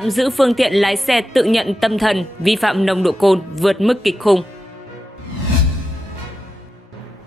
tạm giữ phương tiện lái xe tự nhận tâm thần vi phạm nồng độ cồn vượt mức kịch khung.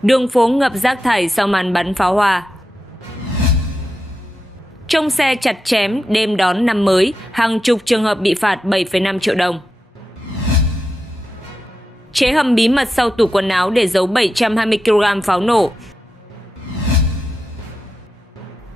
Đường phố ngập rác thải sau màn bắn pháo hoa. Trong xe chặt chém đêm đón năm mới, hàng chục trường hợp bị phạt 7,5 triệu đồng. Chế hầm bí mật sau tủ quần áo để giấu 720 kg pháo nổ.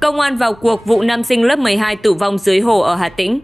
Công an vào cuộc vụ nam sinh lớp 12 tử vong dưới hồ ở Hà Tĩnh.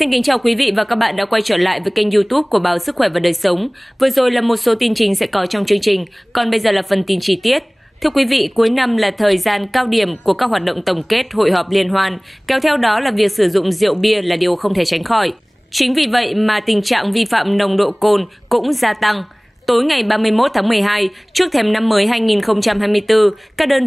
Xin kính chào quý vị và các bạn đã quay trở lại với kênh youtube của Báo Sức Khỏe và Đời Sống. Vừa rồi là một số tin chính sẽ có trong chương trình, còn bây giờ là phần tin chi tiết. Thưa quý vị, cuối năm là thời gian cao điểm của các hoạt động tổng kết, hội họp liên hoan, kéo theo đó là việc sử dụng rượu bia là điều không thể tránh khỏi. Chính vì vậy mà tình trạng vi phạm nồng độ cồn cũng gia tăng. Tối ngày 31 tháng 12, trước thềm năm mới 2024, các đơn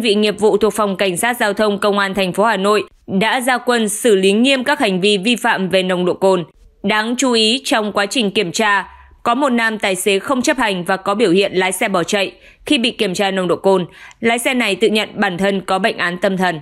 vị nghiệp vụ thuộc Phòng Cảnh sát Giao thông Công an thành phố Hà Nội đã ra quân xử lý nghiêm các hành vi vi phạm về nồng độ cồn. Đáng chú ý trong quá trình kiểm tra, có một nam tài xế không chấp hành và có biểu hiện lái xe bỏ chạy. Khi bị kiểm tra nồng độ cồn, lái xe này tự nhận bản thân có bệnh án tâm thần.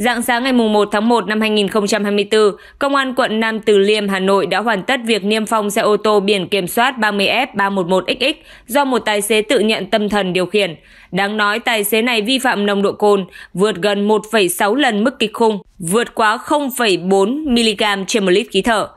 Dạng sáng ngày 1 tháng 1 năm 2024, Công an quận Nam Từ Liêm, Hà Nội đã hoàn tất việc niêm phong xe ô tô biển kiểm soát 30F311XX do một tài xế tự nhận tâm thần điều khiển. Đáng nói tài xế này vi phạm nồng độ cồn, vượt gần 1,6 lần mức kịch khung, vượt quá 0,4 mg trên một lít khí thở.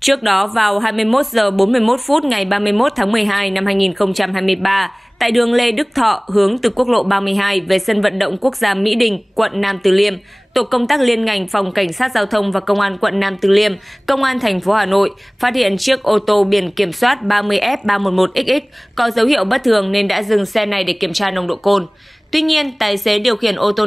Trước đó vào 21 giờ 41 phút ngày 31 tháng 12 năm 2023, tại đường Lê Đức Thọ hướng từ quốc lộ 32 về sân vận động quốc gia Mỹ Đình, quận Nam Từ Liêm, tổ công tác liên ngành phòng cảnh sát giao thông và công an quận Nam Từ Liêm, công an thành phố Hà Nội phát hiện chiếc ô tô biển kiểm soát 30F311XX có dấu hiệu bất thường nên đã dừng xe này để kiểm tra nồng độ cồn. Tuy nhiên, tài xế điều khiển ô tô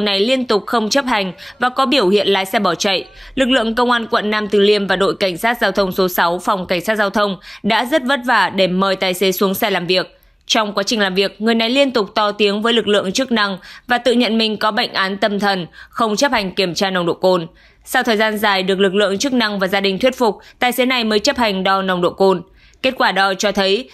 này liên tục không chấp hành và có biểu hiện lái xe bỏ chạy. Lực lượng công an quận Nam Từ Liêm và đội cảnh sát giao thông số 6 phòng cảnh sát giao thông đã rất vất vả để mời tài xế xuống xe làm việc. Trong quá trình làm việc, người này liên tục to tiếng với lực lượng chức năng và tự nhận mình có bệnh án tâm thần, không chấp hành kiểm tra nồng độ cồn. Sau thời gian dài được lực lượng chức năng và gia đình thuyết phục, tài xế này mới chấp hành đo nồng độ cồn. Kết quả đo cho thấy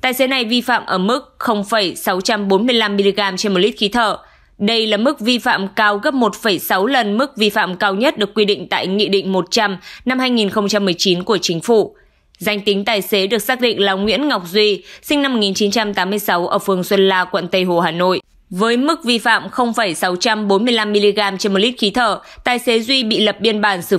tài xế này vi phạm ở mức 0,645 mg trên một lít khí thở. Đây là mức vi phạm cao gấp 1,6 lần mức vi phạm cao nhất được quy định tại Nghị định 100 năm 2019 của Chính phủ. Danh tính tài xế được xác định là Nguyễn Ngọc Duy, sinh năm 1986 ở phường Xuân La, quận Tây Hồ, Hà Nội. Với mức vi phạm 0,645mg trên một lít khí thở, tài xế Duy bị lập biên bản xử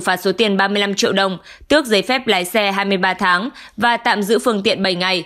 phạt số tiền 35 triệu đồng, tước giấy phép lái xe 23 tháng và tạm giữ phương tiện 7 ngày.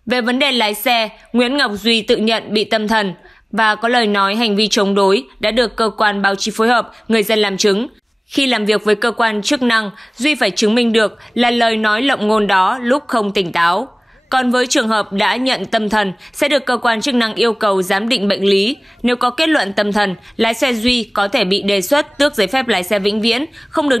Về vấn đề lái xe, Nguyễn Ngọc Duy tự nhận bị tâm thần và có lời nói hành vi chống đối đã được cơ quan báo chí phối hợp, người dân làm chứng. Khi làm việc với cơ quan chức năng, Duy phải chứng minh được là lời nói lộng ngôn đó lúc không tỉnh táo. Còn với trường hợp đã nhận tâm thần, sẽ được cơ quan chức năng yêu cầu giám định bệnh lý. Nếu có kết luận tâm thần, lái xe Duy có thể bị đề xuất tước giấy phép lái xe vĩnh viễn, không được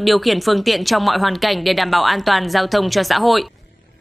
điều khiển phương tiện trong mọi hoàn cảnh để đảm bảo an toàn giao thông cho xã hội.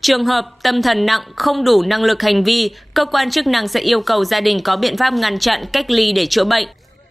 Trường hợp tâm thần nặng không đủ năng lực hành vi, cơ quan chức năng sẽ yêu cầu gia đình có biện pháp ngăn chặn cách ly để chữa bệnh.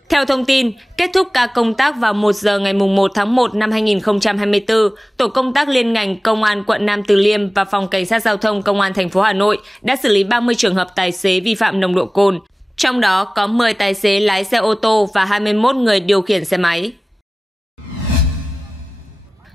Theo thông tin, kết thúc ca công tác vào 1 giờ ngày 1 tháng 1 năm 2024, tổ công tác liên ngành Công an quận Nam Từ Liêm và Phòng Cảnh sát Giao thông Công an thành phố Hà Nội đã xử lý 30 trường hợp tài xế vi phạm nồng độ cồn. Trong đó có 10 tài xế lái xe ô tô và 21 người điều khiển xe máy.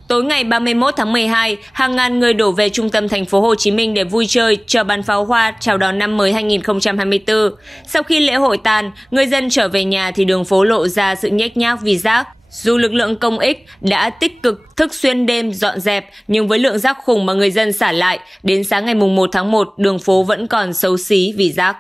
Tối ngày 31 tháng 12, hàng ngàn người đổ về trung tâm thành phố Hồ Chí Minh để vui chơi, chờ bắn pháo hoa chào đón năm mới 2024. Sau khi lễ hội tàn, người dân trở về nhà thì đường phố lộ ra sự nhếch nhác vì rác. Dù lực lượng công ích đã tích cực thức xuyên đêm dọn dẹp, nhưng với lượng rác khủng mà người dân xả lại, đến sáng ngày 1 tháng 1, đường phố vẫn còn xấu xí vì rác.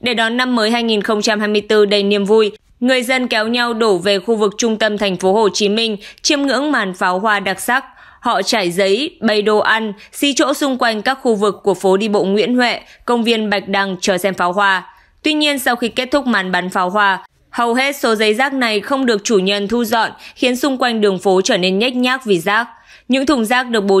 Để đón năm mới 2024 đầy niềm vui, Người dân kéo nhau đổ về khu vực trung tâm thành phố Hồ Chí Minh chiêm ngưỡng màn pháo hoa đặc sắc. Họ trải giấy, bày đồ ăn, xi chỗ xung quanh các khu vực của phố đi bộ Nguyễn Huệ, công viên Bạch Đằng chờ xem pháo hoa. Tuy nhiên sau khi kết thúc màn bắn pháo hoa, hầu hết số giấy rác này không được chủ nhân thu dọn, khiến xung quanh đường phố trở nên nhếch nhác vì rác. Những thùng rác được bố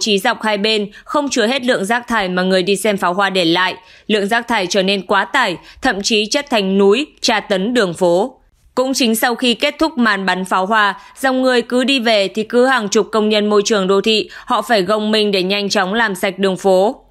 trí dọc hai bên không chứa hết lượng rác thải mà người đi xem pháo hoa để lại. Lượng rác thải trở nên quá tải, thậm chí chất thành núi, tra tấn đường phố. Cũng chính sau khi kết thúc màn bắn pháo hoa, dòng người cứ đi về thì cứ hàng chục công nhân môi trường đô thị, họ phải gồng mình để nhanh chóng làm sạch đường phố.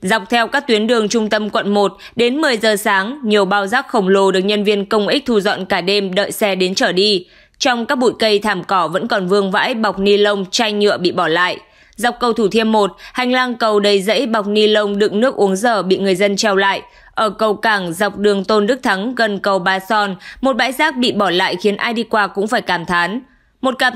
Dọc theo các tuyến đường trung tâm quận 1, đến 10 giờ sáng, nhiều bao rác khổng lồ được nhân viên công ích thu dọn cả đêm đợi xe đến trở đi. Trong các bụi cây thảm cỏ vẫn còn vương vãi bọc ni lông chai nhựa bị bỏ lại. Dọc cầu Thủ Thiêm 1, hành lang cầu đầy dãy bọc ni lông đựng nước uống dở bị người dân treo lại. Ở cầu cảng dọc đường Tôn Đức Thắng gần cầu Ba Son, một bãi rác bị bỏ lại khiến ai đi qua cũng phải cảm thán. Một cặp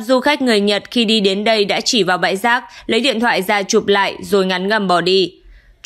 du khách người Nhật khi đi đến đây đã chỉ vào bãi rác, lấy điện thoại ra chụp lại rồi ngắn ngầm bỏ đi.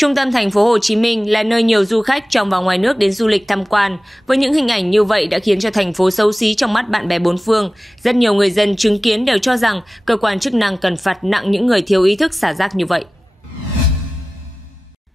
Trung tâm thành phố Hồ Chí Minh là nơi nhiều du khách trong và ngoài nước đến du lịch tham quan. Với những hình ảnh như vậy đã khiến cho thành phố xấu xí trong mắt bạn bè bốn phương. Rất nhiều người dân chứng kiến đều cho rằng cơ quan chức năng cần phạt nặng những người thiếu ý thức xả rác như vậy.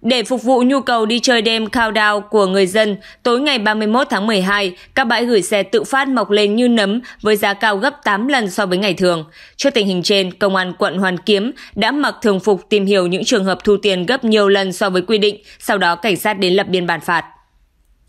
Để phục vụ nhu cầu đi chơi đêm countdown của người dân, tối ngày 31 tháng 12, các bãi gửi xe tự phát mọc lên như nấm với giá cao gấp 8 lần so với ngày thường. Trước tình hình trên, Công an quận Hoàn Kiếm đã mặc thường phục tìm hiểu những trường hợp thu tiền gấp nhiều lần so với quy định, sau đó cảnh sát đến lập biên bản phạt.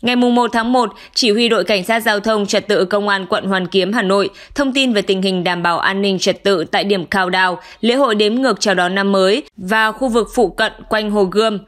Ngày 1 tháng 1, Chỉ huy đội Cảnh sát Giao thông Trật tự Công an quận Hoàn Kiếm, Hà Nội thông tin về tình hình đảm bảo an ninh trật tự tại điểm cao đào, lễ hội đếm ngược chào đón năm mới và khu vực phụ cận quanh Hồ Gươm.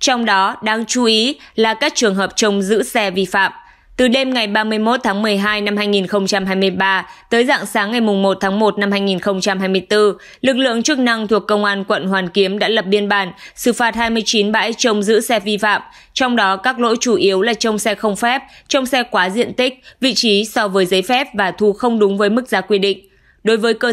Trong đó, đáng chú ý là các trường hợp trông giữ xe vi phạm. Từ đêm ngày 31 tháng 12 năm 2023 tới dạng sáng ngày 1 tháng 1 năm 2024, lực lượng chức năng thuộc Công an quận Hoàn Kiếm đã lập biên bản xử phạt 29 bãi trông giữ xe vi phạm, trong đó các lỗi chủ yếu là trông xe không phép, trông xe quá diện tích, vị trí so với giấy phép và thu không đúng với mức giá quy định. Đối với cơ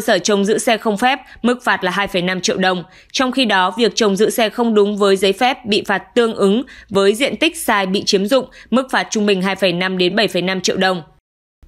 sở trông giữ xe không phép, mức phạt là 2,5 triệu đồng. Trong khi đó, việc trông giữ xe không đúng với giấy phép bị phạt tương ứng với diện tích sai bị chiếm dụng, mức phạt trung bình 2,5 đến 7,5 triệu đồng.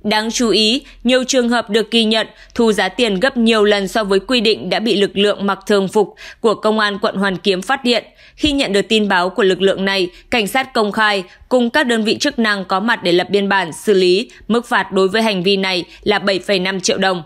Đáng chú ý, nhiều trường hợp được ghi nhận thu giá tiền gấp nhiều lần so với quy định đã bị lực lượng mặc thường phục của Công an quận Hoàn Kiếm phát hiện. Khi nhận được tin báo của lực lượng này, cảnh sát công khai cùng các đơn vị chức năng có mặt để lập biên bản xử lý, mức phạt đối với hành vi này là 7,5 triệu đồng.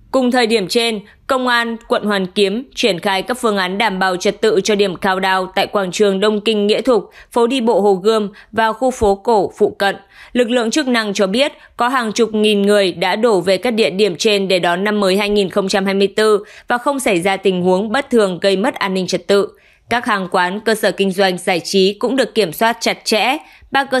Cùng thời điểm trên, Công an quận Hoàn Kiếm triển khai các phương án đảm bảo trật tự cho điểm cao đao tại quảng trường Đông Kinh Nghĩa Thục, phố đi bộ Hồ Gươm và khu phố cổ phụ cận. Lực lượng chức năng cho biết có hàng chục nghìn người đã đổ về các địa điểm trên để đón năm mới 2024 và không xảy ra tình huống bất thường gây mất an ninh trật tự. Các hàng quán, cơ sở kinh doanh giải trí cũng được kiểm soát chặt chẽ. Ba cơ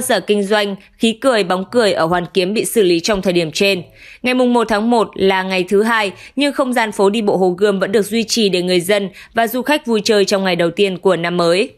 sở kinh doanh khí cười bóng cười ở Hoàn Kiếm bị xử lý trong thời điểm trên. Ngày mùng 1 tháng 1 là ngày thứ hai, nhưng không gian phố đi bộ Hồ Gươm vẫn được duy trì để người dân và du khách vui chơi trong ngày đầu tiên của năm mới.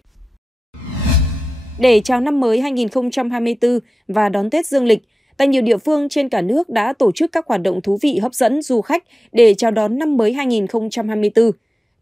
Để chào năm mới 2024 và đón Tết Dương lịch, tại nhiều địa phương trên cả nước đã tổ chức các hoạt động thú vị hấp dẫn du khách để chào đón năm mới 2024.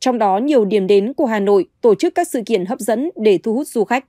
Trong đó, nhiều điểm đến của Hà Nội tổ chức các sự kiện hấp dẫn để thu hút du khách.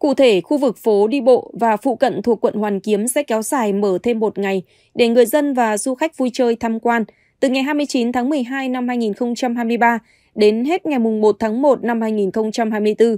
Cụ thể, khu vực phố đi bộ và phụ cận thuộc quận Hoàn Kiếm sẽ kéo dài mở thêm một ngày để người dân và du khách vui chơi tham quan từ ngày 29 tháng 12 năm 2023 đến hết ngày 1 tháng 1 năm 2024.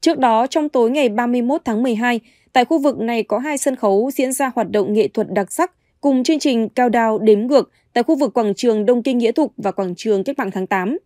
Trước đó, trong tối ngày 31 tháng 12, tại khu vực này có hai sân khấu diễn ra hoạt động nghệ thuật đặc sắc cùng chương trình cao đao đếm ngược tại khu vực quảng trường Đông Kinh Nghĩa Thục và quảng trường Cách mạng tháng 8.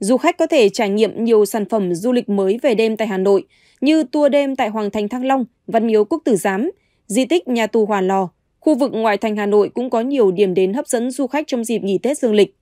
Du khách có thể trải nghiệm nhiều sản phẩm du lịch mới về đêm tại Hà Nội như tour đêm tại Hoàng thành Thăng Long, Văn Miếu Quốc Tử Giám, di tích nhà tù Hòa Lò. Khu vực ngoại thành Hà Nội cũng có nhiều điểm đến hấp dẫn du khách trong dịp nghỉ Tết Dương lịch.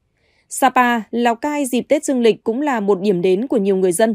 Sapa, Lào Cai dịp Tết Dương lịch cũng là một điểm đến của nhiều người dân.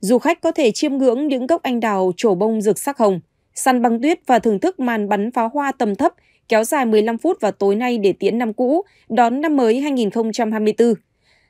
Du khách có thể chiêm ngưỡng những gốc anh đào trổ bông rực sắc hồng, săn băng tuyết và thưởng thức màn bắn pháo hoa tầm thấp kéo dài 15 phút vào tối nay để tiễn năm cũ, đón năm mới 2024.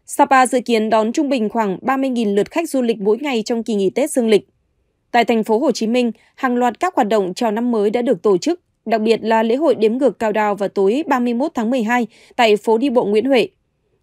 Sapa dự kiến đón trung bình khoảng 30.000 lượt khách du lịch mỗi ngày trong kỳ nghỉ Tết dương lịch. Tại thành phố Hồ Chí Minh, hàng loạt các hoạt động chào năm mới đã được tổ chức, đặc biệt là lễ hội đếm ngược cao đào vào tối 31 tháng 12 tại phố đi bộ Nguyễn Huệ.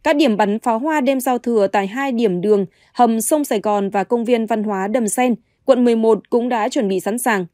Các điểm bắn pháo hoa đêm giao thừa tại hai điểm đường, hầm sông Sài Gòn và công viên văn hóa Đầm Sen, quận 11 cũng đã chuẩn bị sẵn sàng.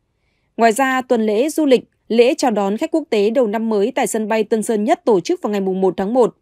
Ngoài ra, tuần lễ du lịch, lễ chào đón khách quốc tế đầu năm mới tại sân bay Tân Sơn Nhất tổ chức vào ngày 1 tháng 1.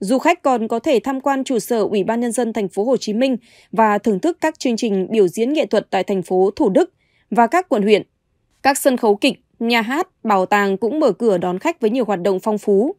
Du khách còn có thể tham quan trụ sở Ủy ban nhân dân thành phố Hồ Chí Minh và thưởng thức các chương trình biểu diễn nghệ thuật tại thành phố Thủ Đức và các quận huyện. Các sân khấu kịch, nhà hát, bảo tàng cũng mở cửa đón khách với nhiều hoạt động phong phú.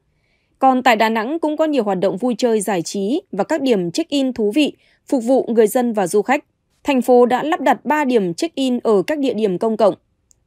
Còn tại Đà Nẵng cũng có nhiều hoạt động vui chơi giải trí và các điểm check-in thú vị phục vụ người dân và du khách. Thành phố đã lắp đặt 3 điểm check-in ở các địa điểm công cộng.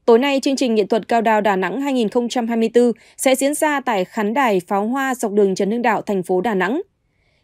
Tối nay, chương trình nghệ thuật cao đào Đà Nẵng 2024 sẽ diễn ra tại khán đài pháo hoa dọc đường Trần Hưng Đạo, thành phố Đà Nẵng.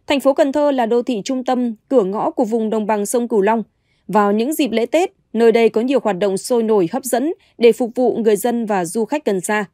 Thành phố Cần Thơ là đô thị trung tâm, cửa ngõ của vùng đồng bằng sông Cửu Long. Vào những dịp lễ Tết, nơi đây có nhiều hoạt động sôi nổi hấp dẫn để phục vụ người dân và du khách gần xa.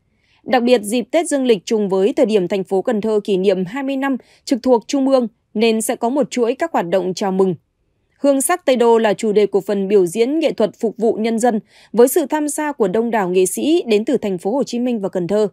Đặc biệt dịp Tết Dương lịch trùng với thời điểm thành phố Cần Thơ kỷ niệm 20 năm trực thuộc Trung ương nên sẽ có một chuỗi các hoạt động chào mừng. Hương sắc Tây Đô là chủ đề của phần biểu diễn nghệ thuật phục vụ nhân dân với sự tham gia của đông đảo nghệ sĩ đến từ thành phố Hồ Chí Minh và Cần Thơ.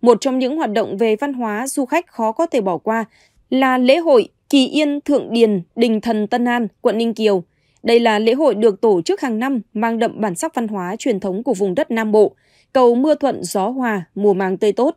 Một trong những hoạt động về văn hóa du khách khó có thể bỏ qua là lễ hội Kỳ Yên Thượng Điền Đình Thần Tân An, quận Ninh Kiều. Đây là lễ hội được tổ chức hàng năm mang đậm bản sắc văn hóa truyền thống của vùng đất Nam Bộ, cầu mưa thuận gió hòa, mùa màng tươi tốt.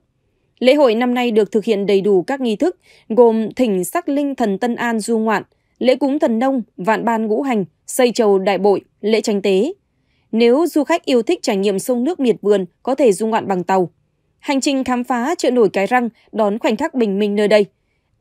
Lễ hội năm nay được thực hiện đầy đủ các nghi thức gồm thỉnh sắc linh thần Tân An du ngoạn, lễ cúng thần nông, vạn ban ngũ hành, xây trầu đại bội, lễ tranh tế. Nếu du khách yêu thích trải nghiệm sông nước miệt vườn, có thể du ngoạn bằng tàu. Hành trình khám phá chợ nổi Cái Răng đón khoảnh khắc bình minh nơi đây.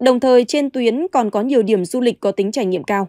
Đồng thời trên tuyến còn có nhiều điểm du lịch có tính trải nghiệm cao.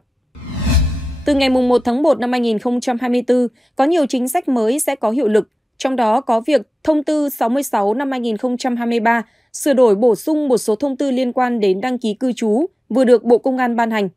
Từ ngày 1 tháng 1 năm 2024, có nhiều chính sách mới sẽ có hiệu lực, trong đó có việc Thông tư 66 năm 2023 sửa đổi bổ sung một số thông tư liên quan đến đăng ký cư trú vừa được Bộ Công an ban hành.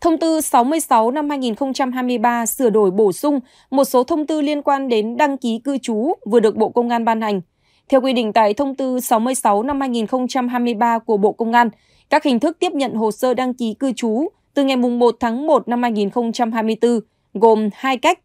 Thông tư 66 năm 2023 sửa đổi bổ sung một số thông tư liên quan đến đăng ký cư trú vừa được Bộ Công an ban hành. Theo quy định tại thông tư 66 năm 2023 của Bộ Công an, các hình thức tiếp nhận hồ sơ đăng ký cư trú từ ngày 1 tháng 1 năm 2024 gồm hai cách.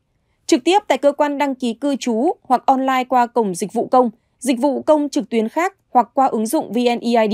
Trực tiếp tại cơ quan đăng ký cư trú hoặc online qua cổng dịch vụ công, dịch vụ công trực tuyến khác hoặc qua ứng dụng VNEID.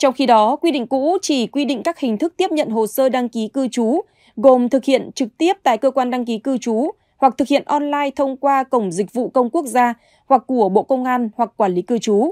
Trong khi đó, quy định cũ chỉ quy định các hình thức tiếp nhận hồ sơ đăng ký cư trú, gồm thực hiện trực tiếp tại cơ quan đăng ký cư trú hoặc thực hiện online thông qua cổng dịch vụ công quốc gia hoặc của Bộ Công an hoặc quản lý cư trú.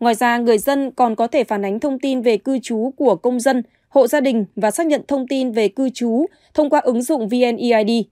Ngoài ra, người dân còn có thể phản ánh thông tin về cư trú của công dân, hộ gia đình và xác nhận thông tin về cư trú thông qua ứng dụng VNEID.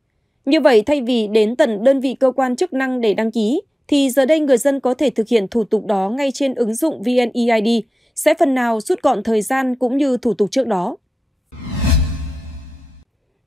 Như vậy, thay vì đến tận đơn vị cơ quan chức năng để đăng ký, thì giờ đây người dân có thể thực hiện thủ tục đó ngay trên ứng dụng VNEID, sẽ phần nào rút gọn thời gian cũng như thủ tục trước đó.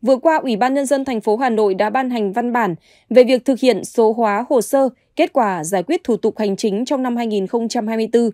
Vừa qua, Ủy ban nhân dân thành phố Hà Nội đã ban hành văn bản về việc thực hiện số hóa hồ sơ, kết quả giải quyết thủ tục hành chính trong năm 2024.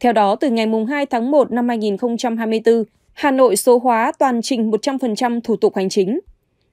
Theo đó, từ ngày 2 tháng 1 năm 2024, Hà Nội số hóa toàn trình 100% thủ tục hành chính.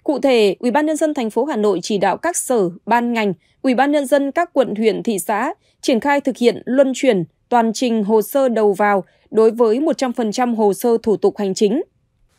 Cụ thể, Ủy ban nhân dân thành phố Hà Nội chỉ đạo các sở, ban ngành, Ủy ban nhân dân các quận huyện thị xã triển khai thực hiện luân chuyển toàn trình hồ sơ đầu vào đối với 100% hồ sơ thủ tục hành chính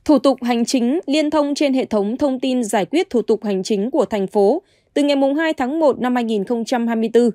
Thủ tục hành chính liên thông trên hệ thống thông tin giải quyết thủ tục hành chính của thành phố từ ngày 2 tháng 1 năm 2024.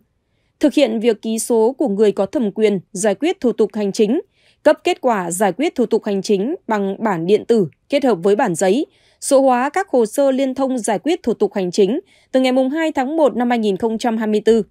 Thực hiện việc ký số của người có thẩm quyền giải quyết thủ tục hành chính, cấp kết quả giải quyết thủ tục hành chính bằng bản điện tử kết hợp với bản giấy, số hóa các hồ sơ liên thông giải quyết thủ tục hành chính từ ngày 2 tháng 1 năm 2024.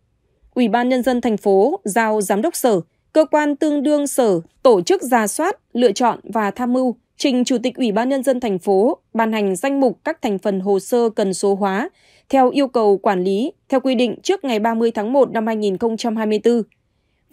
Ủy ban Nhân dân thành phố giao Giám đốc Sở, cơ quan tương đương Sở tổ chức ra soát, lựa chọn và tham mưu trình Chủ tịch Ủy ban Nhân dân thành phố ban hành danh mục các thành phần hồ sơ cần số hóa theo yêu cầu quản lý theo quy định trước ngày 30 tháng 1 năm 2024.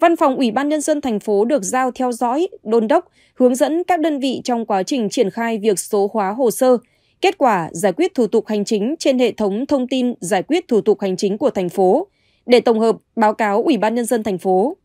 Văn phòng Ủy ban Nhân dân thành phố được giao theo dõi, đôn đốc, hướng dẫn các đơn vị trong quá trình triển khai việc số hóa hồ sơ, kết quả giải quyết thủ tục hành chính trên hệ thống thông tin giải quyết thủ tục hành chính của thành phố để tổng hợp báo cáo Ủy ban Nhân dân thành phố.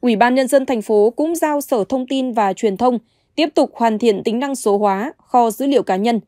Ủy ban Nhân dân thành phố cũng giao Sở Thông tin và Truyền thông tiếp tục hoàn thiện tính năng số hóa kho dữ liệu cá nhân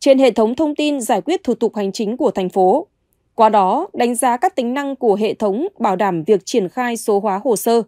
trên hệ thống thông tin giải quyết thủ tục hành chính của thành phố. Qua đó, đánh giá các tính năng của hệ thống bảo đảm việc triển khai số hóa hồ sơ,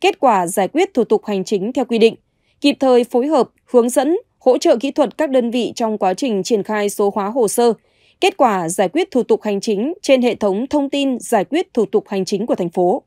kết quả giải quyết thủ tục hành chính theo quy định, kịp thời phối hợp, hướng dẫn, hỗ trợ kỹ thuật các đơn vị trong quá trình triển khai số hóa hồ sơ, kết quả giải quyết thủ tục hành chính trên hệ thống thông tin giải quyết thủ tục hành chính của thành phố.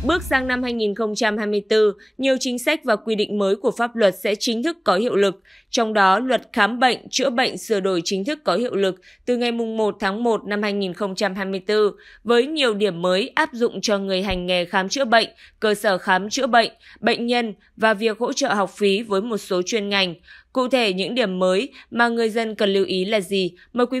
Bước sang năm 2024, nhiều chính sách và quy định mới của pháp luật sẽ chính thức có hiệu lực, trong đó luật khám bệnh, chữa bệnh sửa đổi chính thức có hiệu lực từ ngày 1 tháng 1 năm 2024, với nhiều điểm mới áp dụng cho người hành nghề khám chữa bệnh, cơ sở khám chữa bệnh, bệnh nhân và việc hỗ trợ học phí với một số chuyên ngành. Cụ thể những điểm mới mà người dân cần lưu ý là gì? Mời quý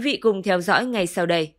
vị cùng theo dõi ngay sau đây.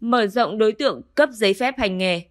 Mở rộng đối tượng cấp giấy phép hành nghề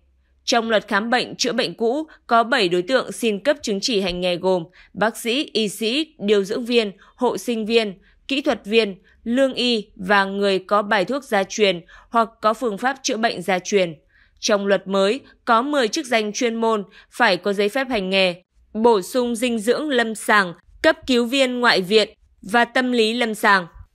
trong luật khám bệnh chữa bệnh cũ, có 7 đối tượng xin cấp chứng chỉ hành nghề gồm bác sĩ, y sĩ, điều dưỡng viên, hộ sinh viên, kỹ thuật viên, lương y và người có bài thuốc gia truyền hoặc có phương pháp chữa bệnh gia truyền. Trong luật mới, có 10 chức danh chuyên môn phải có giấy phép hành nghề, bổ sung dinh dưỡng lâm sàng, cấp cứu viên ngoại viện và tâm lý lâm sàng.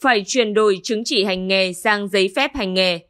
Phải chuyển đổi chứng chỉ hành nghề sang giấy phép hành nghề.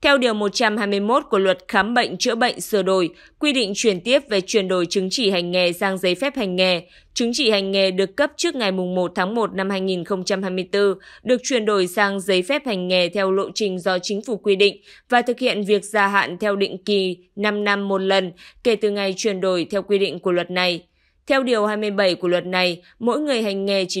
Theo Điều 121 của Luật Khám bệnh chữa bệnh sửa đổi, quy định chuyển tiếp về chuyển đổi chứng chỉ hành nghề sang giấy phép hành nghề. Chứng chỉ hành nghề được cấp trước ngày 1 tháng 1 năm 2024, được chuyển đổi sang giấy phép hành nghề theo lộ trình do chính phủ quy định và thực hiện việc gia hạn theo định kỳ 5 năm một lần kể từ ngày chuyển đổi theo quy định của luật này. Theo Điều 27 của luật này, mỗi người hành nghề chỉ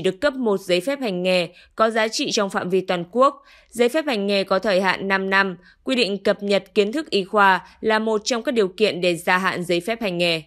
được cấp một giấy phép hành nghề có giá trị trong phạm vi toàn quốc. Giấy phép hành nghề có thời hạn 5 năm, quy định cập nhật kiến thức y khoa là một trong các điều kiện để gia hạn giấy phép hành nghề.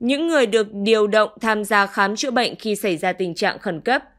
Những người được điều động tham gia khám chữa bệnh khi xảy ra tình trạng khẩn cấp –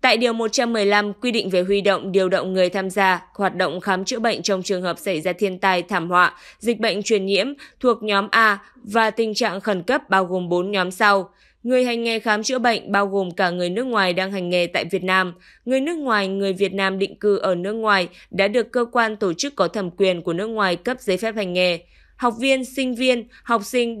Tại Điều 115 quy định về huy động điều động người tham gia hoạt động khám chữa bệnh trong trường hợp xảy ra thiên tai, thảm họa, dịch bệnh truyền nhiễm thuộc nhóm A và tình trạng khẩn cấp bao gồm 4 nhóm sau. Người hành nghề khám chữa bệnh bao gồm cả người nước ngoài đang hành nghề tại Việt Nam, người nước ngoài, người Việt Nam định cư ở nước ngoài đã được cơ quan tổ chức có thẩm quyền của nước ngoài cấp giấy phép hành nghề. Học viên, sinh viên, học sinh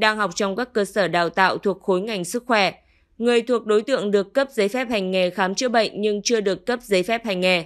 đang học trong các cơ sở đào tạo thuộc khối ngành sức khỏe người thuộc đối tượng được cấp giấy phép hành nghề khám chữa bệnh nhưng chưa được cấp giấy phép hành nghề.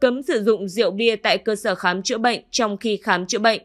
Cấm sử dụng rượu bia tại cơ sở khám chữa bệnh trong khi khám chữa bệnh.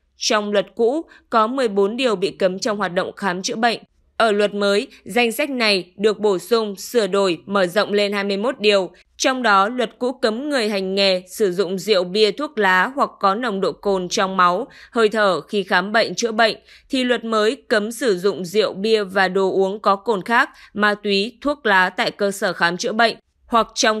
Trong luật cũ, có 14 điều bị cấm trong hoạt động khám chữa bệnh. Ở luật mới, danh sách này được bổ sung, sửa đổi, mở rộng lên 21 điều, trong đó, luật cũ cấm người hành nghề sử dụng rượu bia thuốc lá hoặc có nồng độ cồn trong máu, hơi thở khi khám bệnh chữa bệnh, thì luật mới cấm sử dụng rượu bia và đồ uống có cồn khác, ma túy, thuốc lá tại cơ sở khám chữa bệnh hoặc trong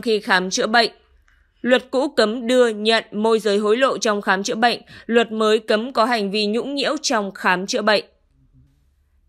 khi khám chữa bệnh. Luật cũ cấm đưa, nhận, môi giới hối lộ trong khám chữa bệnh, luật mới cấm có hành vi nhũng nhiễu trong khám chữa bệnh.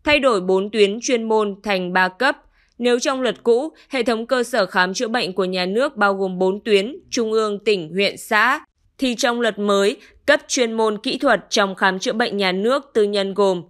Thay đổi 4 tuyến chuyên môn thành 3 cấp, nếu trong luật cũ, hệ thống cơ sở khám chữa bệnh của nhà nước bao gồm 4 tuyến, trung ương, tỉnh, huyện, xã, thì trong luật mới, cấp chuyên môn kỹ thuật trong khám chữa bệnh nhà nước tư nhân gồm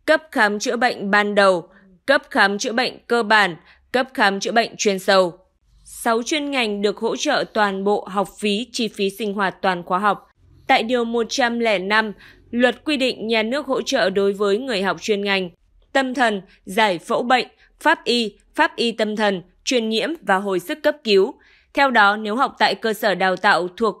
cấp khám chữa bệnh ban đầu, cấp khám chữa bệnh cơ bản, cấp khám chữa bệnh chuyên sâu. 6 chuyên ngành được hỗ trợ toàn bộ học phí, chi phí sinh hoạt toàn khóa học. Tại Điều 105, luật quy định nhà nước hỗ trợ đối với người học chuyên ngành, tâm thần, giải phẫu bệnh, pháp y, pháp y tâm thần, truyền nhiễm và hồi sức cấp cứu. Theo đó, nếu học tại cơ sở đào tạo thuộc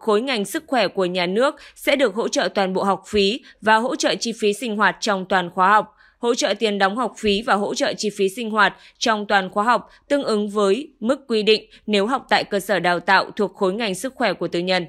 khối ngành sức khỏe của nhà nước sẽ được hỗ trợ toàn bộ học phí và hỗ trợ chi phí sinh hoạt trong toàn khóa học, hỗ trợ tiền đóng học phí và hỗ trợ chi phí sinh hoạt trong toàn khóa học tương ứng với mức quy định nếu học tại cơ sở đào tạo thuộc khối ngành sức khỏe của tư nhân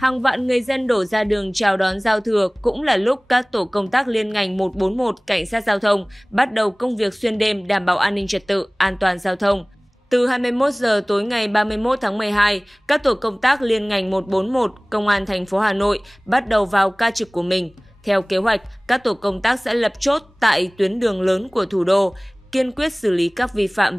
hàng vạn người dân đổ ra đường chào đón giao thừa cũng là lúc các tổ công tác liên ngành 141 cảnh sát giao thông bắt đầu công việc xuyên đêm đảm bảo an ninh trật tự, an toàn giao thông. Từ 21 giờ tối ngày 31 tháng 12, các tổ công tác liên ngành 141 Công an thành phố Hà Nội bắt đầu vào ca trực của mình. Theo kế hoạch, các tổ công tác sẽ lập chốt tại tuyến đường lớn của thủ đô, kiên quyết xử lý các vi phạm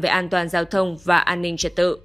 về an toàn giao thông và an ninh trật tự.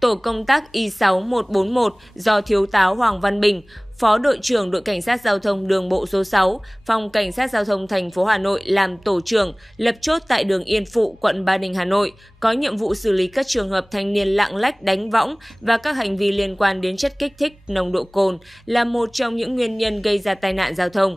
Tổ công tác Y6141 do Thiếu tá Hoàng Văn Bình, Phó đội trưởng đội cảnh sát giao thông đường bộ số 6, phòng cảnh sát giao thông thành phố Hà Nội làm tổ trưởng, lập chốt tại đường Yên Phụ, quận Ba Đình, Hà Nội, có nhiệm vụ xử lý các trường hợp thanh niên lạng lách đánh võng và các hành vi liên quan đến chất kích thích, nồng độ cồn là một trong những nguyên nhân gây ra tai nạn giao thông.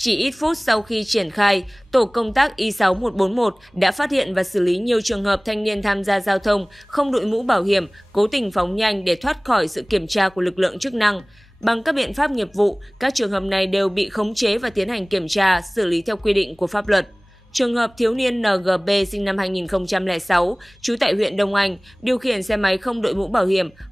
Chỉ ít phút sau khi triển khai, tổ công tác Y6141 đã phát hiện và xử lý nhiều trường hợp thanh niên tham gia giao thông không đội mũ bảo hiểm, cố tình phóng nhanh để thoát khỏi sự kiểm tra của lực lượng chức năng. Bằng các biện pháp nghiệp vụ, các trường hợp này đều bị khống chế và tiến hành kiểm tra, xử lý theo quy định của pháp luật. Trường hợp thiếu niên NGB sinh năm 2006, trú tại huyện Đông Anh, điều khiển xe máy không đội mũ bảo hiểm,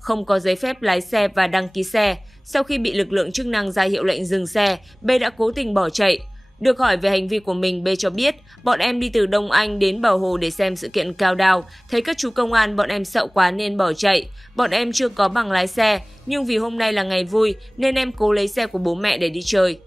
không có giấy phép lái xe và đăng ký xe. Sau khi bị lực lượng chức năng ra hiệu lệnh dừng xe, B đã cố tình bỏ chạy. Được hỏi về hành vi của mình, B cho biết, bọn em đi từ Đông Anh đến Bảo Hồ để xem sự kiện cao đao. Thấy các chú công an bọn em sợ quá nên bỏ chạy. Bọn em chưa có bằng lái xe, nhưng vì hôm nay là ngày vui nên em cố lấy xe của bố mẹ để đi chơi.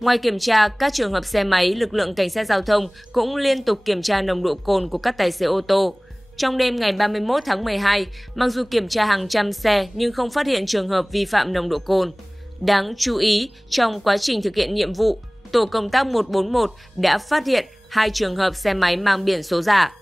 Ngoài kiểm tra các trường hợp xe máy, lực lượng cảnh sát giao thông cũng liên tục kiểm tra nồng độ cồn của các tài xế ô tô. Trong đêm ngày 31 tháng 12, mặc dù kiểm tra hàng trăm xe nhưng không phát hiện trường hợp vi phạm nồng độ cồn. Đáng chú ý, trong quá trình thực hiện nhiệm vụ, tổ công tác 141 đã phát hiện hai trường hợp xe máy mang biển số giả.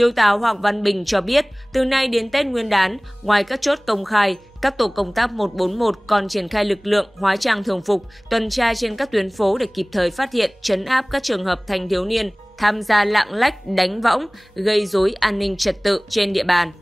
Thiếu tá Hoàng Văn Bình cho biết, từ nay đến Tết Nguyên đán, ngoài các chốt công khai, các tổ công tác 141 còn triển khai lực lượng hóa trang thường phục, tuần tra trên các tuyến phố để kịp thời phát hiện, chấn áp các trường hợp thanh thiếu niên tham gia lạng lách, đánh võng, gây rối an ninh trật tự trên địa bàn.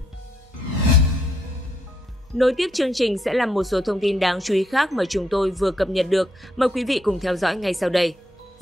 Nối tiếp chương trình sẽ là một số thông tin đáng chú ý khác mà chúng tôi vừa cập nhật được. Mời quý vị cùng theo dõi ngay sau đây.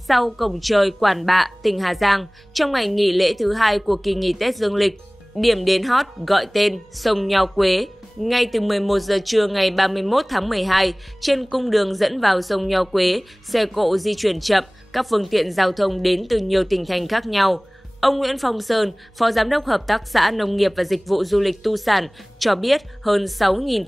Sau cổng trời Quản Bạ, tỉnh Hà Giang, trong ngày nghỉ lễ thứ hai của kỳ nghỉ Tết Dương lịch, điểm đến hot gọi tên Sông Nho Quế. Ngay từ 11 giờ trưa ngày 31 tháng 12, trên cung đường dẫn vào sông Nho Quế, xe cộ di chuyển chậm, các phương tiện giao thông đến từ nhiều tỉnh thành khác nhau. Ông Nguyễn Phong Sơn, Phó Giám đốc Hợp tác xã Nông nghiệp và Dịch vụ Du lịch Tu Sản, cho biết hơn 6.000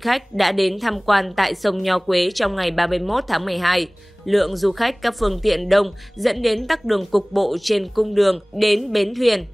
khách đã đến tham quan tại sông Nho Quế trong ngày 31 tháng 12. Lượng du khách các phương tiện đông dẫn đến tắc đường cục bộ trên cung đường đến bến thuyền.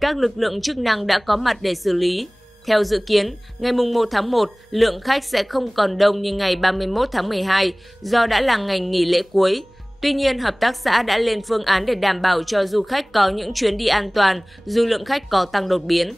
Các lực lượng chức năng đã có mặt để xử lý. Theo dự kiến, ngày 1 tháng 1, lượng khách sẽ không còn đông như ngày 31 tháng 12 do đã là ngày nghỉ lễ cuối. Tuy nhiên, hợp tác xã đã lên phương án để đảm bảo cho du khách có những chuyến đi an toàn dù lượng khách có tăng đột biến.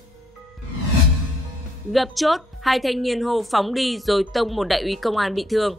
Gặp chốt, hai thanh niên hô phóng đi rồi tông một đại úy công an bị thương.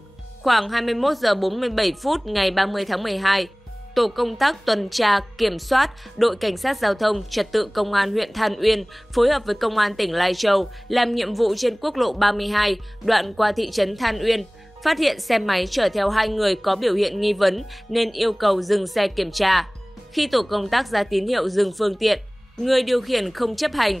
Khoảng 21 giờ 47 phút ngày 30 tháng 12, tổ công tác tuần tra kiểm soát đội cảnh sát giao thông trật tự công an huyện Than Uyên phối hợp với công an tỉnh Lai Châu làm nhiệm vụ trên quốc lộ 32 đoạn qua thị trấn Than Uyên phát hiện xe máy chở theo hai người có biểu hiện nghi vấn nên yêu cầu dừng xe kiểm tra. Khi tổ công tác ra tín hiệu dừng phương tiện, người điều khiển không chấp hành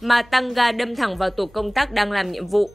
mà tăng ga đâm thẳng vào tổ công tác đang làm nhiệm vụ.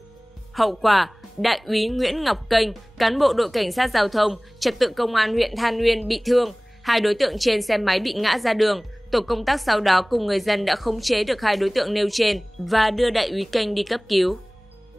Hậu quả, Đại úy Nguyễn Ngọc Kênh, cán bộ đội cảnh sát giao thông, trật tự công an huyện Than uyên bị thương. Hai đối tượng trên xe máy bị ngã ra đường. Tổ công tác sau đó cùng người dân đã khống chế được hai đối tượng nêu trên và đưa đại úy Kênh đi cấp cứu.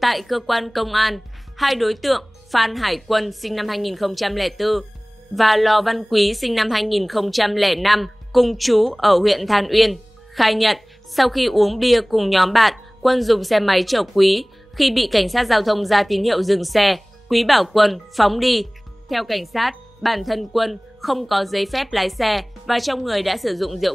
Tại cơ quan công an, hai đối tượng Phan Hải Quân sinh năm 2004 và Lò Văn Quý sinh năm 2005 cùng chú ở huyện Than Uyên khai nhận sau khi uống bia cùng nhóm bạn, Quân dùng xe máy chở Quý. Khi bị cảnh sát giao thông ra tín hiệu dừng xe, Quý bảo Quân phóng đi. Theo cảnh sát, bản thân Quân không có giấy phép lái xe và trong người đã sử dụng rượu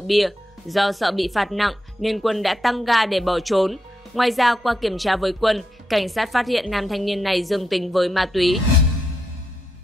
bia. Do sợ bị phạt nặng nên Quân đã tăng ga để bỏ trốn. Ngoài ra, qua kiểm tra với Quân, cảnh sát phát hiện nam thanh niên này dương tính với ma túy.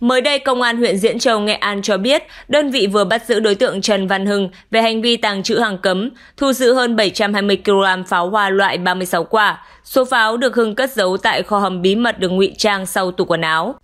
Mới đây, Công an huyện Diễn Châu, Nghệ An cho biết, đơn vị vừa bắt giữ đối tượng Trần Văn Hưng về hành vi tàng trữ hàng cấm, thu giữ hơn 720 kg pháo hoa loại 36 quả. Số pháo được Hưng cất giấu tại kho hầm bí mật được ngụy trang sau tủ quần áo.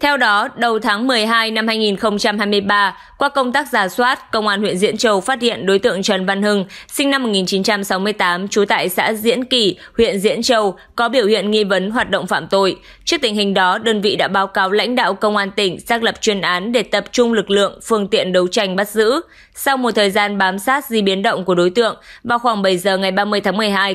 Theo đó, đầu tháng 12 năm 2023, qua công tác giả soát, Công an huyện Diễn Châu phát hiện đối tượng Trần Văn Hưng, sinh năm 1968, trú tại xã Diễn Kỳ, huyện Diễn Châu, có biểu hiện nghi vấn hoạt động phạm tội. Trước tình hình đó, đơn vị đã báo cáo lãnh đạo Công an tỉnh xác lập chuyên án để tập trung lực lượng, phương tiện đấu tranh bắt giữ. Sau một thời gian bám sát di biến động của đối tượng, vào khoảng 7 giờ ngày 30 tháng 12,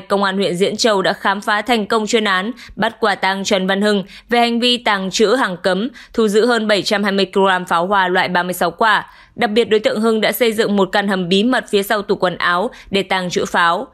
Công an huyện Diễn Châu đã khám phá thành công chuyên án, bắt quả tang Trần Văn Hưng về hành vi tàng trữ hàng cấm, thu giữ hơn 720 kg pháo hoa loại 36 quả. Đặc biệt đối tượng Hưng đã xây dựng một căn hầm bí mật phía sau tủ quần áo để tàng trữ pháo.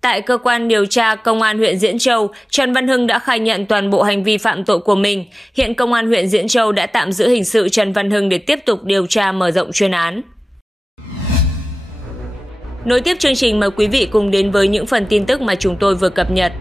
Tại cơ quan điều tra Công an huyện Diễn Châu, Trần Văn Hưng đã khai nhận toàn bộ hành vi phạm tội của mình. Hiện Công an huyện Diễn Châu đã tạm giữ hình sự Trần Văn Hưng để tiếp tục điều tra mở rộng chuyên án. Nối tiếp chương trình mời quý vị cùng đến với những phần tin tức mà chúng tôi vừa cập nhật.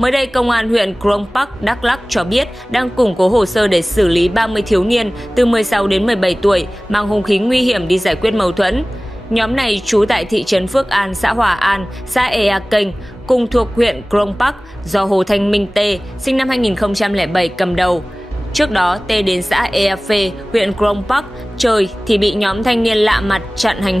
Mới đây, Công an huyện Krông Park, Đắk Lắk cho biết đang củng cố hồ sơ để xử lý 30 thiếu niên từ 16 đến 17 tuổi mang hung khí nguy hiểm đi giải quyết mâu thuẫn. Nhóm này trú tại thị trấn Phước An, xã Hòa An, xã Ea Kênh, cùng thuộc huyện Krông Park do Hồ Thanh Minh Tê, sinh năm 2007 cầm đầu. Trước đó, Tê đến xã Ea Phê, huyện Krông Park chơi thì bị nhóm thanh niên lạ mặt chặn hành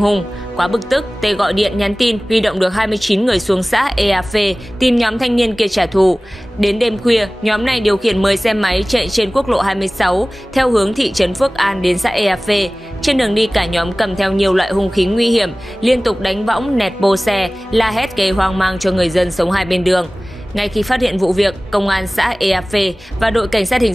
hung. Quá bực tức, Tê gọi điện nhắn tin huy động được 29 người xuống xã Ea Phê tìm nhóm thanh niên kia trả thù. Đến đêm khuya, nhóm này điều khiển 10 xe máy chạy trên quốc lộ 26 theo hướng thị trấn Phước An đến xã Ea Phê. Trên đường đi cả nhóm cầm theo nhiều loại hung khí nguy hiểm, liên tục đánh võng nẹt bô xe, la hét gây hoang mang cho người dân sống hai bên đường. Ngay khi phát hiện vụ việc, công an xã EAP và đội cảnh sát hình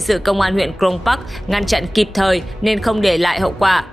sự công an huyện Krông Park ngăn chặn kịp thời nên không để lại hậu quả.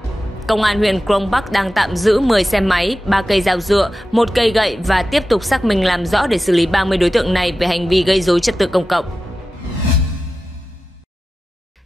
Công an huyện Krông Park đang tạm giữ 10 xe máy, 3 cây dao dựa, một cây gậy và tiếp tục xác minh làm rõ để xử lý 30 đối tượng này về hành vi gây dối trật tự công cộng.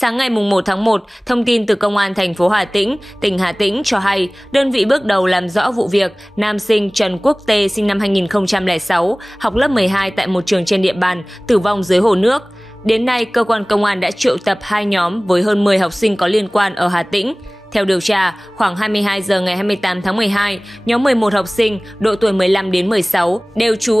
Sáng ngày 1 tháng 1, thông tin từ Công an thành phố Hà Tĩnh, tỉnh Hà Tĩnh cho hay, đơn vị bước đầu làm rõ vụ việc nam sinh Trần Quốc Tê sinh năm 2006, học lớp 12 tại một trường trên địa bàn, tử vong dưới hồ nước. Đến nay, cơ quan công an đã triệu tập hai nhóm với hơn 10 học sinh có liên quan ở Hà Tĩnh. Theo điều tra, khoảng 22 giờ ngày 28 tháng 12, nhóm 11 học sinh độ tuổi 15 đến 16 đều trú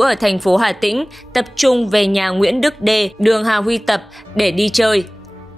ở thành phố Hà Tĩnh tập trung về nhà Nguyễn Đức Đê, đường Hà Huy Tập để đi chơi.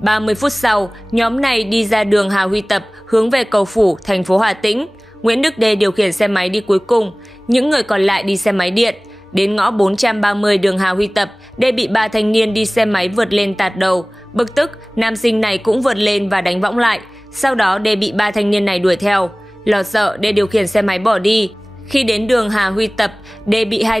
30 phút sau, nhóm này đi ra đường Hà Huy Tập hướng về cầu Phủ, thành phố Hà Tĩnh. Nguyễn Đức Đê điều khiển xe máy đi cuối cùng, những người còn lại đi xe máy điện. Đến ngõ 430 đường Hà Huy Tập, Đê bị ba thanh niên đi xe máy vượt lên tạt đầu. Bực tức, nam sinh này cũng vượt lên và đánh võng lại. Sau đó Đê bị ba thanh niên này đuổi theo. Lo sợ, Đê điều khiển xe máy bỏ đi. Khi đến đường Hà Huy Tập, Đê bị hai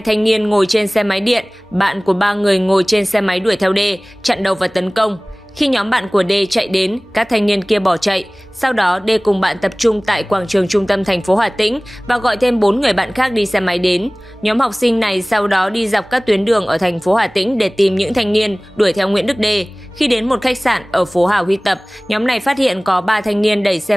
thanh niên ngồi trên xe máy điện, bạn của ba người ngồi trên xe máy đuổi theo Đê, chặn đầu và tấn công. Khi nhóm bạn của D chạy đến, các thanh niên kia bỏ chạy. Sau đó D cùng bạn tập trung tại quảng trường trung tâm thành phố Hà Tĩnh và gọi thêm 4 người bạn khác đi xe máy đến. Nhóm học sinh này sau đó đi dọc các tuyến đường ở thành phố Hà Tĩnh để tìm những thanh niên đuổi theo Nguyễn Đức D. Khi đến một khách sạn ở phố Hà Huy Tập, nhóm này phát hiện có 3 thanh niên đẩy xe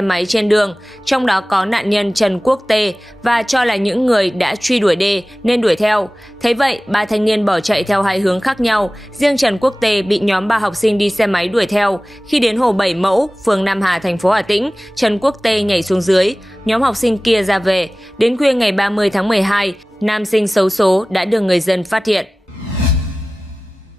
máy trên đường, trong đó có nạn nhân Trần Quốc Tê và cho là những người đã truy đuổi D nên đuổi theo. Thấy vậy, ba thanh niên bỏ chạy theo hai hướng khác nhau. Riêng Trần Quốc Tê bị nhóm ba học sinh đi xe máy đuổi theo. Khi đến hồ Bảy Mẫu, phường Nam Hà, thành phố Hà Tĩnh, Trần Quốc Tê nhảy xuống dưới. Nhóm học sinh kia ra về. Đến khuya ngày 30 tháng 12, nam sinh xấu số đã được người dân phát hiện.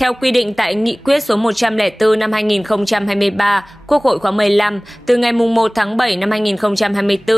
Theo quy định tại Nghị quyết số 104 năm 2023, Quốc hội khóa 15, từ ngày 1 tháng 7 năm 2024,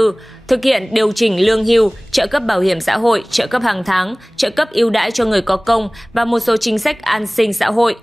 thực hiện điều chỉnh lương hưu, trợ cấp bảo hiểm xã hội, trợ cấp hàng tháng, trợ cấp ưu đãi cho người có công và một số chính sách an sinh xã hội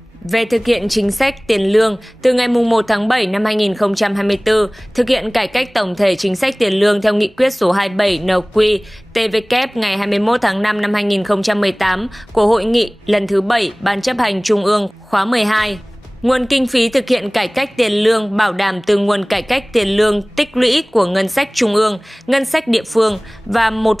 về thực hiện chính sách tiền lương từ ngày 1 tháng 7 năm 2024, thực hiện cải cách tổng thể chính sách tiền lương theo nghị quyết số 27 NQ TVK ngày 21 tháng 5 năm 2018 của Hội nghị lần thứ 7 Ban chấp hành Trung ương khóa 12. Nguồn kinh phí thực hiện cải cách tiền lương bảo đảm từ nguồn cải cách tiền lương tích lũy của ngân sách trung ương, ngân sách địa phương và một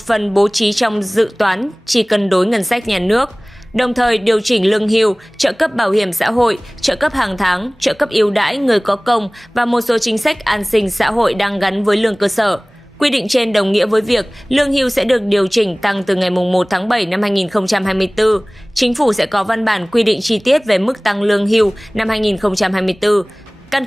phần bố trí trong dự toán chỉ cân đối ngân sách nhà nước – đồng thời điều chỉnh lương hưu, trợ cấp bảo hiểm xã hội, trợ cấp hàng tháng, trợ cấp ưu đãi người có công và một số chính sách an sinh xã hội đang gắn với lương cơ sở. Quy định trên đồng nghĩa với việc lương hưu sẽ được điều chỉnh tăng từ ngày 1 tháng 7 năm 2024. Chính phủ sẽ có văn bản quy định chi tiết về mức tăng lương hưu năm 2024. Căn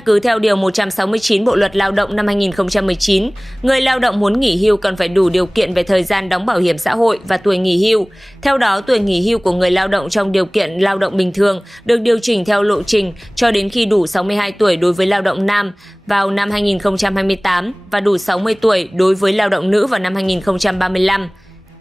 cứ theo Điều 169 Bộ Luật Lao động năm 2019, người lao động muốn nghỉ hưu cần phải đủ điều kiện về thời gian đóng bảo hiểm xã hội và tuổi nghỉ hưu. Theo đó, tuổi nghỉ hưu của người lao động trong điều kiện lao động bình thường được điều chỉnh theo lộ trình cho đến khi đủ 62 tuổi đối với lao động nam vào năm 2028 và đủ 60 tuổi đối với lao động nữ vào năm 2035.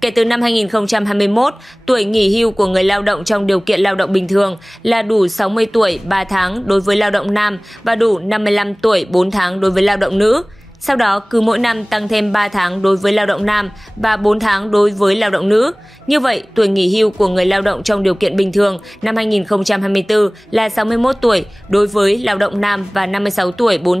Kể từ năm 2021, tuổi nghỉ hưu của người lao động trong điều kiện lao động bình thường là đủ 60 tuổi 3 tháng đối với lao động nam và đủ 55 tuổi 4 tháng đối với lao động nữ. Sau đó, cứ mỗi năm tăng thêm 3 tháng đối với lao động nam và 4 tháng đối với lao động nữ. Như vậy, tuổi nghỉ hưu của người lao động trong điều kiện bình thường năm 2024 là 61 tuổi đối với lao động nam và 56 tuổi 4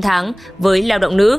tháng với lao động nữ.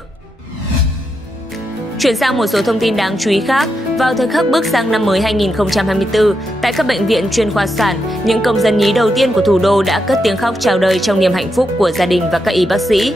Chuyển sang một số thông tin đáng chú ý khác, vào thời khắc bước sang năm mới 2024, tại các bệnh viện chuyên khoa sản, những công dân nhí đầu tiên của thủ đô đã cất tiếng khóc chào đời trong niềm hạnh phúc của gia đình và các y bác sĩ.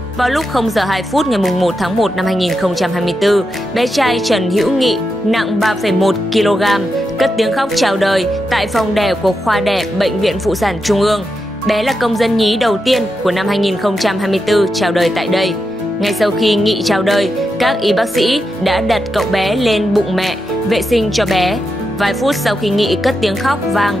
Vào lúc 0 giờ 2 phút ngày 1 tháng 1 năm 2024, bé trai Trần Hữu Nghị, nặng 3,1 kg, cất tiếng khóc chào đời tại phòng đẻ của khoa đẻ Bệnh viện Phụ sản Trung ương. Bé là công dân nhí đầu tiên của năm 2024 chào đời tại đây. Ngay sau khi Nghị chào đời, các y bác sĩ đã đặt cậu bé lên bụng mẹ, vệ sinh cho bé. Vài phút sau khi Nghị cất tiếng khóc vang,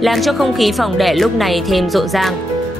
làm cho không khí phòng đẻ lúc này thêm rộn ràng.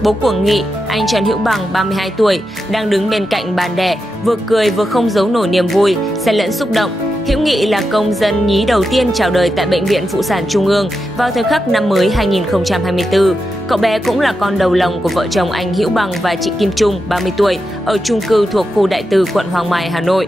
Bố của Nghị, anh Trần Hữu Bằng, 32 tuổi, đang đứng bên cạnh bàn đẻ, vừa cười vừa không giấu nổi niềm vui, xen lẫn xúc động Hữu Nghị là công dân nhí đầu tiên chào đời tại Bệnh viện Phụ sản Trung ương vào thời khắc năm mới 2024. Cậu bé cũng là con đầu lòng của vợ chồng anh Hữu Bằng và chị Kim Trung, 30 tuổi, ở chung cư thuộc khu Đại Từ, quận Hoàng Mai, Hà Nội.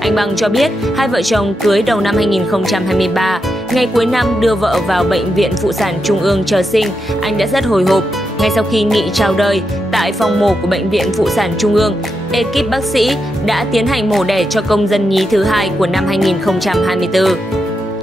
Anh Bằng cho biết hai vợ chồng cưới đầu năm 2023. Ngày cuối năm đưa vợ vào Bệnh viện Phụ sản Trung ương chờ sinh, anh đã rất hồi hộp. Ngay sau khi Nghị chào đời, tại phòng mổ của Bệnh viện Phụ sản Trung ương, ekip bác sĩ đã tiến hành mổ đẻ cho công dân nhí thứ hai của năm 2024.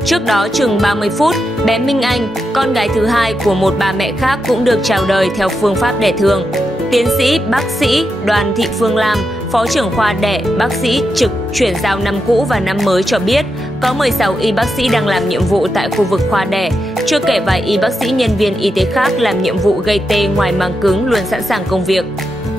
Trước đó chừng 30 phút, bé Minh Anh, con gái thứ hai của một bà mẹ khác cũng được chào đời theo phương pháp đẻ thường. Tiến sĩ bác sĩ Đoàn Thị Phương Lam, Phó trưởng khoa đẻ bác sĩ trực chuyển giao năm cũ và năm mới cho biết có 16 y bác sĩ đang làm nhiệm vụ tại khu vực khoa đẻ, chưa kể vài y bác sĩ nhân viên y tế khác làm nhiệm vụ gây tê ngoài màng cứng luôn sẵn sàng công việc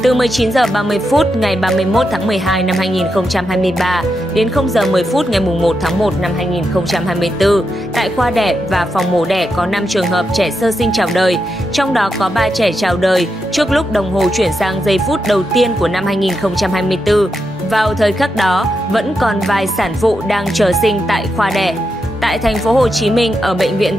từ 19 giờ 30 phút ngày 31 tháng 12 năm 2023 đến 0 giờ 10 phút ngày 1 tháng 1 năm 2024, tại khoa đẻ và phòng mổ đẻ có 5 trường hợp trẻ sơ sinh chào đời, trong đó có 3 trẻ chào đời trước lúc đồng hồ chuyển sang giây phút đầu tiên của năm 2024. Vào thời khắc đó, vẫn còn vài sản phụ đang chờ sinh tại khoa đẻ. Tại thành phố Hồ Chí Minh, ở bệnh viện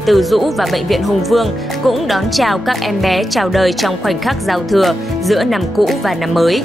Từ Dũ và bệnh viện Hùng Vương cũng đón chào các em bé chào đời trong khoảnh khắc giao thừa giữa năm cũ và năm mới.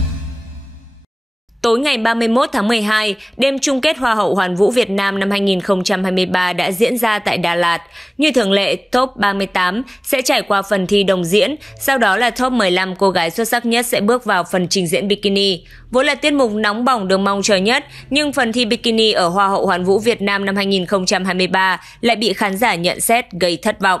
Tối ngày 31 tháng 12, đêm chung kết Hoa hậu Hoàn vũ Việt Nam năm 2023 đã diễn ra tại Đà Lạt. Như thường lệ, top 38 sẽ trải qua phần thi đồng diễn, sau đó là top 15 cô gái xuất sắc nhất sẽ bước vào phần trình diễn bikini. Vốn là tiết mục nóng bỏng được mong chờ nhất, nhưng phần thi bikini ở Hoa hậu Hoàn vũ Việt Nam năm 2023 lại bị khán giả nhận xét gây thất vọng.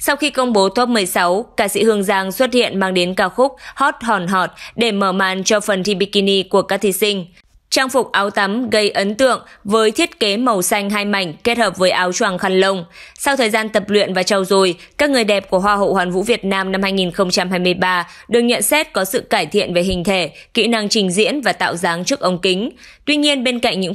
Sau khi công bố top 16, ca sĩ Hương Giang xuất hiện mang đến ca khúc Hot Hòn Hot để mở màn cho phần thi bikini của các thí sinh. Trang phục áo tắm gây ấn tượng với thiết kế màu xanh hai mảnh kết hợp với áo choàng khăn lông. Sau thời gian tập luyện và trau dồi, các người đẹp của Hoa hậu Hoàn vũ Việt Nam năm 2023 được nhận xét có sự cải thiện về hình thể, kỹ năng trình diễn và tạo dáng trước ống kính. Tuy nhiên, bên cạnh những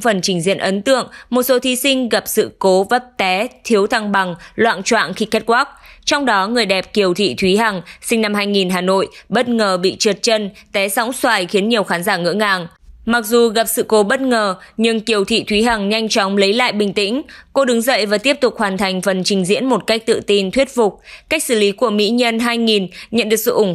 phần trình diễn ấn tượng, một số thí sinh gặp sự cố vấp té, thiếu thăng bằng, loạn choạng khi kết quắc trong đó, người đẹp Kiều Thị Thúy Hằng, sinh năm 2000 Hà Nội, bất ngờ bị trượt chân, té sóng xoài khiến nhiều khán giả ngỡ ngàng. Mặc dù gặp sự cố bất ngờ, nhưng Kiều Thị Thúy Hằng nhanh chóng lấy lại bình tĩnh. Cô đứng dậy và tiếp tục hoàn thành phần trình diễn một cách tự tin, thuyết phục. Cách xử lý của Mỹ Nhân 2000 nhận được sự ủng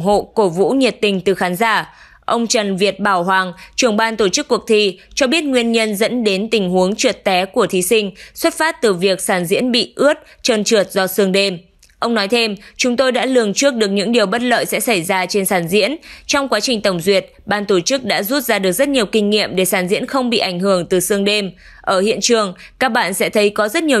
hộ, cổ vũ nhiệt tình từ khán giả. Ông Trần Việt Bảo Hoàng, trưởng ban tổ chức cuộc thi, cho biết nguyên nhân dẫn đến tình huống trượt té của thí sinh xuất phát từ việc sàn diễn bị ướt, trơn trượt do sương đêm. Ông nói thêm, chúng tôi đã lường trước được những điều bất lợi sẽ xảy ra trên sàn diễn. Trong quá trình tổng duyệt, ban tổ chức đã rút ra được rất nhiều kinh nghiệm để sàn diễn không bị ảnh hưởng từ sương đêm. Ở hiện trường, các bạn sẽ thấy có rất nhiều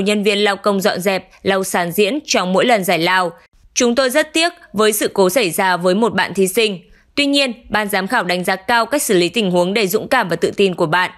nhân viên lao công dọn dẹp, lau sàn diễn trong mỗi lần giải lao. Chúng tôi rất tiếc với sự cố xảy ra với một bạn thí sinh. Tuy nhiên, ban giám khảo đánh giá cao cách xử lý tình huống đầy dũng cảm và tự tin của bạn.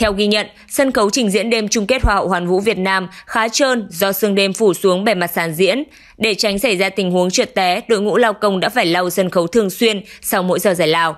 Theo ghi nhận, sân khấu trình diễn đêm chung kết Hoa hậu Hoàn vũ Việt Nam khá trơn do sương đêm phủ xuống bề mặt sàn diễn. Để tránh xảy ra tình huống trượt té, đội ngũ lao công đã phải lau sân khấu thường xuyên sau mỗi giờ giải lao.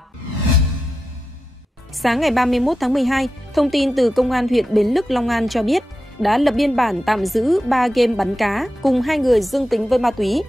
Sáng ngày 31 tháng 12, thông tin từ Công an huyện Bến Lức, Long An cho biết đã lập biên bản tạm giữ 3 game bắn cá cùng hai người dương tính với ma túy.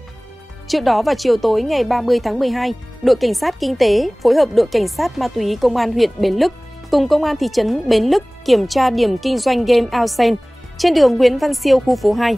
Trước đó vào chiều tối ngày 30 tháng 12, đội cảnh sát kinh tế phối hợp đội cảnh sát ma túy công an huyện Bến Lức cùng công an thị trấn Bến Lức kiểm tra điểm kinh doanh game Outsen trên đường Nguyễn Văn Siêu khu phố 2.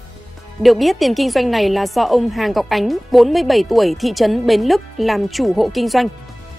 Được biết tiền kinh doanh này là do ông Hàng Ngọc Ánh, 47 tuổi, thị trấn Bến Lức làm chủ hộ kinh doanh.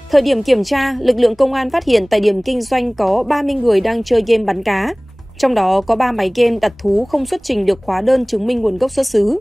Thời điểm kiểm tra, lực lượng công an phát hiện tại điểm kinh doanh có 30 người đang chơi game bắn cá. Trong đó có 3 máy game đặt thú không xuất trình được khóa đơn chứng minh nguồn gốc xuất xứ.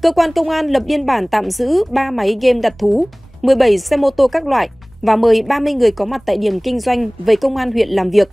Cơ quan công an lập biên bản tạm giữ 3 máy game đặt thú, 17 xe mô tô các loại, và mời 30 người có mặt tại điểm kinh doanh về công an huyện làm việc.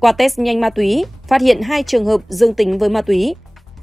Qua test nhanh ma túy, phát hiện hai trường hợp dương tính với ma túy.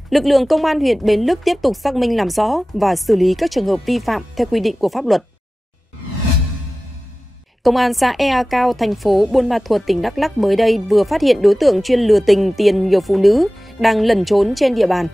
Lực lượng công an huyện Bến Lức tiếp tục xác minh làm rõ và xử lý các trường hợp vi phạm theo quy định của pháp luật. Công an xã Ea Cao, thành phố Buôn Ma Thuột, tỉnh Đắk Lắk mới đây vừa phát hiện đối tượng chuyên lừa tình tiền nhiều phụ nữ đang lẩn trốn trên địa bàn.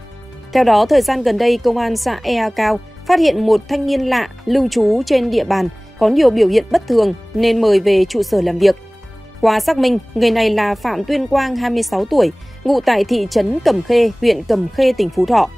Theo đó, thời gian gần đây, công an xã Ea Cao phát hiện một thanh niên lạ lưu trú trên địa bàn có nhiều biểu hiện bất thường nên mời về trụ sở làm việc. Qua xác minh, người này là Phạm Tuyên Quang, 26 tuổi, ngụ tại thị trấn Cẩm Khê, huyện Cẩm Khê, tỉnh Phú Thọ.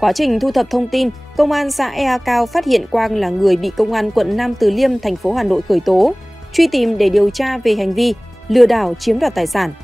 Quá trình thu thập thông tin, công an xã Ea Cao phát hiện Quang là người bị công an quận Nam Từ Liêm, thành phố Hà Nội khởi tố, truy tìm để điều tra về hành vi lừa đảo chiếm đoạt tài sản.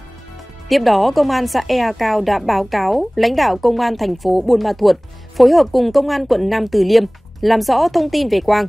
Tiếp đó, công an xã Ea Cao đã báo cáo lãnh đạo công an thành phố Buôn Ma Thuột phối hợp cùng công an quận Nam Từ Liêm làm rõ thông tin về Quang,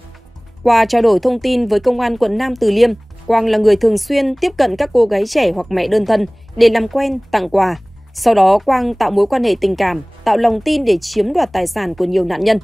qua trao đổi thông tin với công an quận Nam Từ Liêm, Quang là người thường xuyên tiếp cận các cô gái trẻ hoặc mẹ đơn thân để làm quen, tặng quà. Sau đó Quang tạo mối quan hệ tình cảm, tạo lòng tin để chiếm đoạt tài sản của nhiều nạn nhân.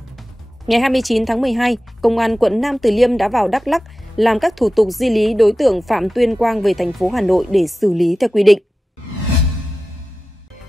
Ngày 29 tháng 12, Công an quận Nam Từ Liêm đã vào Đắk Lắk làm các thủ tục di lý đối tượng Phạm Tuyên Quang về thành phố Hà Nội để xử lý theo quy định.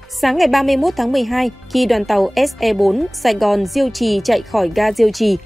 Sáng ngày 31 tháng 12, khi đoàn tàu SE4 Sài Gòn Diêu Trì chạy khỏi ga Diêu Trì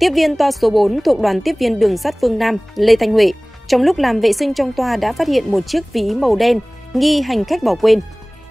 Tiếp viên toa số 4 thuộc đoàn tiếp viên đường sắt phương Nam, Lê Thanh Huệ, trong lúc làm vệ sinh trong toa đã phát hiện một chiếc ví màu đen nghi hành khách bỏ quên.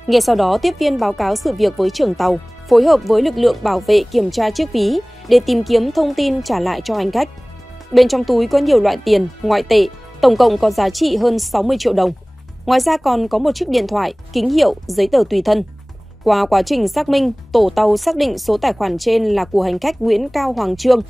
Ngay sau đó, tiếp viên báo cáo sự việc với trưởng tàu, phối hợp với lực lượng bảo vệ kiểm tra chiếc ví để tìm kiếm thông tin trả lại cho hành khách. Bên trong túi có nhiều loại tiền, ngoại tệ, tổng cộng có giá trị hơn 60 triệu đồng. Ngoài ra còn có một chiếc điện thoại, kính hiệu, giấy tờ tùy thân. Qua quá trình xác minh, tổ tàu xác định số tài khoản trên là của hành khách Nguyễn Cao Hoàng Trương.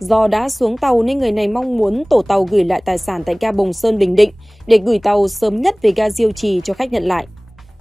Do đã xuống tàu nên người này mong muốn tổ tàu gửi lại tài sản tại ga Bồng Sơn Bình Định để gửi tàu sớm nhất về ga Diêu Trì cho khách nhận lại.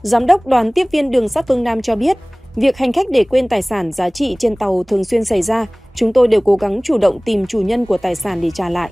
Giám đốc đoàn tiếp viên đường sắt Phương Nam cho biết, việc hành khách để quên tài sản giá trị trên tàu thường xuyên xảy ra, chúng tôi đều cố gắng chủ động tìm chủ nhân của tài sản để trả lại.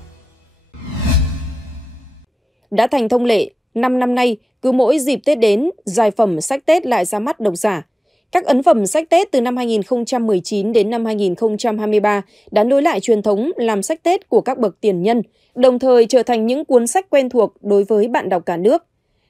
Đã thành thông lệ, năm năm nay, cứ mỗi dịp Tết đến, giải phẩm sách Tết lại ra mắt độc giả. Các ấn phẩm sách Tết từ năm 2019 đến năm 2023 đã nối lại truyền thống làm sách Tết của các bậc tiền nhân, đồng thời trở thành những cuốn sách quen thuộc đối với bạn đọc cả nước.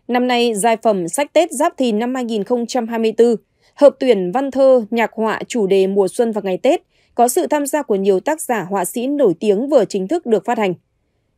Năm nay, giải phẩm sách Tết Giáp Thìn năm 2024, hợp tuyển văn thơ, nhạc họa chủ đề mùa xuân và ngày Tết, có sự tham gia của nhiều tác giả họa sĩ nổi tiếng vừa chính thức được phát hành.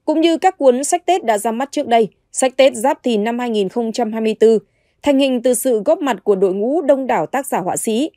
Cũng như các cuốn sách Tết đã ra mắt trước đây, sách Tết Giáp Thìn năm 2024 thành hình từ sự góp mặt của đội ngũ đông đảo tác giả họa sĩ.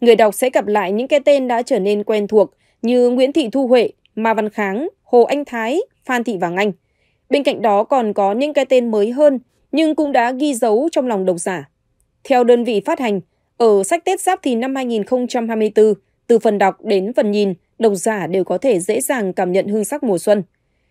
Người đọc sẽ gặp lại những cái tên đã trở nên quen thuộc như Nguyễn Thị Thu Huệ, Ma Văn Kháng, Hồ Anh Thái, Phan Thị Vàng Anh. Bên cạnh đó còn có những cái tên mới hơn nhưng cũng đã ghi dấu trong lòng độc giả. Theo đơn vị phát hành, ở sách Tết Giáp thì năm 2024, từ phần đọc đến phần nhìn, độc giả đều có thể dễ dàng cảm nhận hương sắc mùa xuân.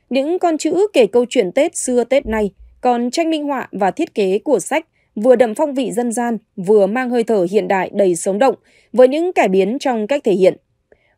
Những con chữ kể câu chuyện Tết xưa Tết nay, còn tranh minh họa và thiết kế của sách vừa đậm phong vị dân gian, vừa mang hơi thở hiện đại đầy sống động với những cải biến trong cách thể hiện.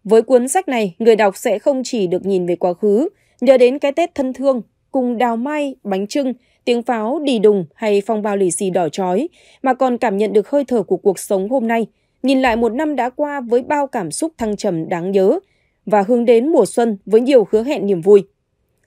Với cuốn sách này, người đọc sẽ không chỉ được nhìn về quá khứ, nhớ đến cái Tết thân thương, cùng đào mai, bánh trưng, tiếng pháo đi đùng hay phong bao lì xì đỏ chói, mà còn cảm nhận được hơi thở của cuộc sống hôm nay, nhìn lại một năm đã qua với bao cảm xúc thăng trầm đáng nhớ và hướng đến mùa xuân với nhiều hứa hẹn niềm vui.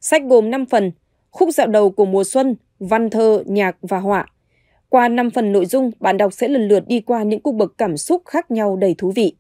Sách gồm 5 phần, khúc dạo đầu của mùa xuân, văn thơ, nhạc và họa. Qua 5 phần nội dung, bạn đọc sẽ lần lượt đi qua những cung bậc cảm xúc khác nhau đầy thú vị.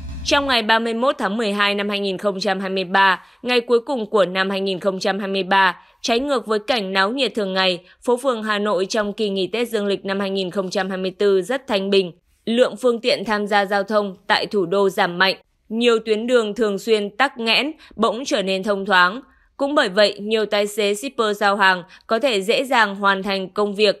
Trong ngày 31 tháng 12 năm 2023, ngày cuối cùng của năm 2023, trái ngược với cảnh náo nhiệt thường ngày, phố phường Hà Nội trong kỳ nghỉ Tết Dương lịch năm 2024 rất thanh bình. Lượng phương tiện tham gia giao thông tại thủ đô giảm mạnh, nhiều tuyến đường thường xuyên tắc nghẽn, bỗng trở nên thông thoáng. Cũng bởi vậy, nhiều tài xế shipper giao hàng có thể dễ dàng hoàn thành công việc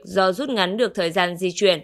do rút ngắn được thời gian di chuyển.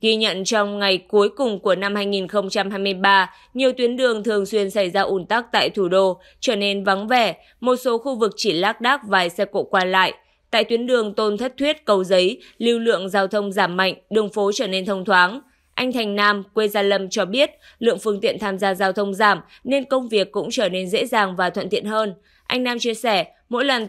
Ghi nhận trong ngày cuối cùng của năm 2023, nhiều tuyến đường thường xuyên xảy ra ùn tắc tại thủ đô, trở nên vắng vẻ, một số khu vực chỉ lác đác vài xe cộ qua lại. Tại tuyến đường Tôn Thất Thuyết, Cầu Giấy, lưu lượng giao thông giảm mạnh, đường phố trở nên thông thoáng. Anh Thành Nam, quê Gia Lâm cho biết, lượng phương tiện tham gia giao thông giảm nên công việc cũng trở nên dễ dàng và thuận tiện hơn. Anh Nam chia sẻ, mỗi lần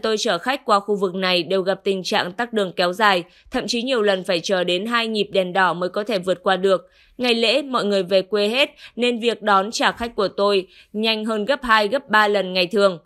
tôi chở khách qua khu vực này đều gặp tình trạng tắc đường kéo dài, thậm chí nhiều lần phải chờ đến hai nhịp đèn đỏ mới có thể vượt qua được. Ngày lễ mọi người về quê hết nên việc đón trả khách của tôi nhanh hơn gấp 2 gấp 3 lần ngày thường.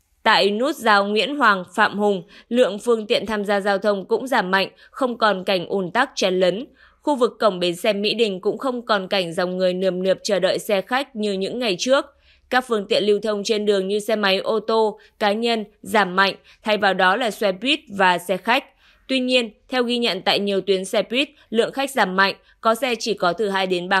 Tại nút giao Nguyễn Hoàng, Phạm Hùng, lượng phương tiện tham gia giao thông cũng giảm mạnh, không còn cảnh ùn tắc chen lấn. Khu vực cổng bến xe Mỹ Đình cũng không còn cảnh dòng người nườm nượp chờ đợi xe khách như những ngày trước. Các phương tiện lưu thông trên đường như xe máy, ô tô, cá nhân giảm mạnh, thay vào đó là xe buýt và xe khách. Tuy nhiên, theo ghi nhận tại nhiều tuyến xe buýt, lượng khách giảm mạnh, có xe chỉ có từ 2 đến 3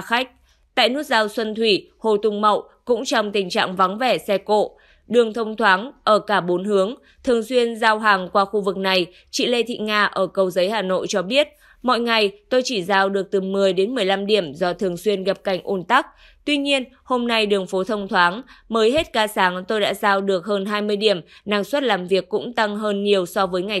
khách. Tại nút giao Xuân Thủy, Hồ Tùng Mậu cũng trong tình trạng vắng vẻ xe cộ. Đường thông thoáng ở cả bốn hướng, thường xuyên giao hàng qua khu vực này, chị Lê Thị Nga ở Cầu Giấy Hà Nội cho biết, Mọi ngày, tôi chỉ giao được từ 10 đến 15 điểm do thường xuyên gặp cảnh ùn tắc. Tuy nhiên, hôm nay đường phố thông thoáng, mới hết ca sáng tôi đã giao được hơn 20 điểm, năng suất làm việc cũng tăng hơn nhiều so với ngày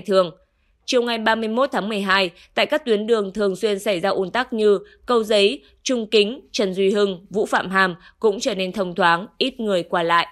thường. Chiều ngày 31 tháng 12, tại các tuyến đường thường xuyên xảy ra ùn tắc như Cầu Giấy, Trung Kính, Trần Duy Hưng, Vũ Phạm Hàm cũng trở nên thông thoáng, ít người qua lại.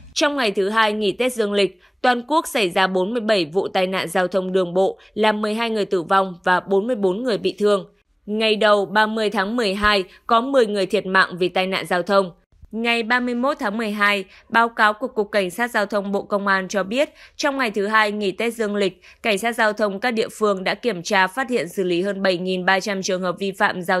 Trong ngày thứ hai nghỉ Tết Dương lịch, toàn quốc xảy ra 47 vụ tai nạn giao thông đường bộ, làm 12 người tử vong và 44 người bị thương. Ngày đầu 30 tháng 12 có 10 người thiệt mạng vì tai nạn giao thông. Ngày 31 tháng 12, báo cáo của Cục Cảnh sát Giao thông Bộ Công an cho biết, trong ngày thứ hai nghỉ Tết Dương lịch, Cảnh sát Giao thông các địa phương đã kiểm tra phát hiện xử lý hơn 7.300 trường hợp vi phạm giao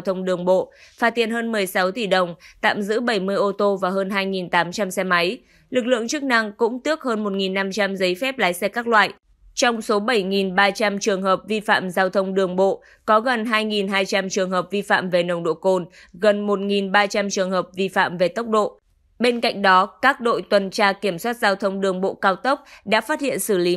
thông đường bộ, phạt tiền hơn 16 tỷ đồng, tạm giữ 70 ô tô và hơn 2.800 xe máy lực lượng chức năng cũng tước hơn 1.500 giấy phép lái xe các loại. Trong số 7.300 trường hợp vi phạm giao thông đường bộ, có gần 2.200 trường hợp vi phạm về nồng độ cồn, gần 1.300 trường hợp vi phạm về tốc độ. Bên cạnh đó, các đội tuần tra kiểm soát giao thông đường bộ cao tốc đã phát hiện xử lý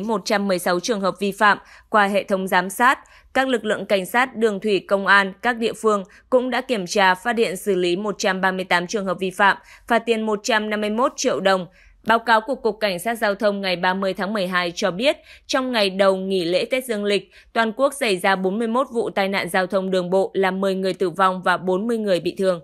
116 trường hợp vi phạm qua hệ thống giám sát. Các lực lượng cảnh sát, đường thủy, công an, các địa phương cũng đã kiểm tra phát hiện xử lý 138 trường hợp vi phạm, phạt tiền 151 triệu đồng. Báo cáo của Cục Cảnh sát Giao thông ngày 30 tháng 12 cho biết, trong ngày đầu nghỉ lễ Tết Dương lịch, toàn quốc xảy ra 41 vụ tai nạn giao thông đường bộ làm 10 người tử vong và 40 người bị thương.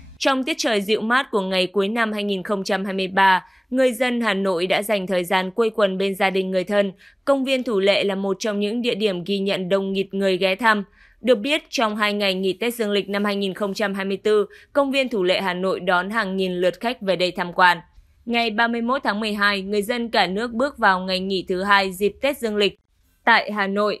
Trong tiết trời dịu mát của ngày cuối năm 2023, người dân Hà Nội đã dành thời gian quây quần bên gia đình người thân. Công viên Thủ Lệ là một trong những địa điểm ghi nhận đông nghịt người ghé thăm. Được biết, trong hai ngày nghỉ Tết Dương lịch năm 2024, công viên Thủ Lệ Hà Nội đón hàng nghìn lượt khách về đây tham quan. Ngày 31 tháng 12, người dân cả nước bước vào ngày nghỉ thứ hai dịp Tết Dương lịch. Tại Hà Nội,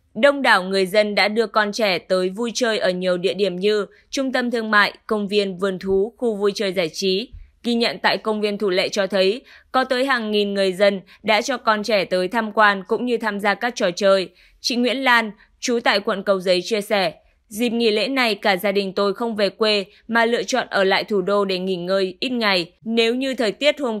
Đông đảo người dân đã đưa con trẻ tới vui chơi ở nhiều địa điểm như trung tâm thương mại, công viên, vườn thú, khu vui chơi giải trí. Ghi nhận tại công viên Thủ Lệ cho thấy, có tới hàng nghìn người dân đã cho con trẻ tới tham quan cũng như tham gia các trò chơi. Chị Nguyễn Lan, trú tại quận Cầu Giấy chia sẻ, Dịp nghỉ lễ này cả gia đình tôi không về quê mà lựa chọn ở lại thủ đô để nghỉ ngơi ít ngày. Nếu như thời tiết hôm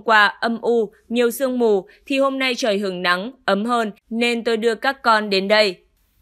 qua âm u, nhiều sương mù thì hôm nay trời hưởng nắng, ấm hơn nên tôi đưa các con đến đây.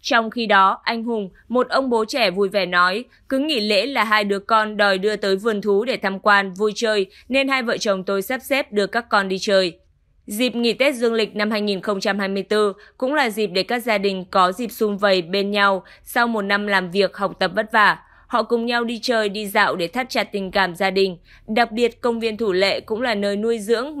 Trong khi đó, anh Hùng, một ông bố trẻ vui vẻ nói, cứ nghỉ lễ là hai đứa con đòi đưa tới vườn thú để tham quan, vui chơi, nên hai vợ chồng tôi sắp xếp đưa các con đi chơi. Dịp nghỉ Tết Dương lịch năm 2024 cũng là dịp để các gia đình có dịp sum vầy bên nhau sau một năm làm việc học tập vất vả. Họ cùng nhau đi chơi, đi dạo để thắt chặt tình cảm gia đình. Đặc biệt, công viên Thủ Lệ cũng là nơi nuôi dưỡng,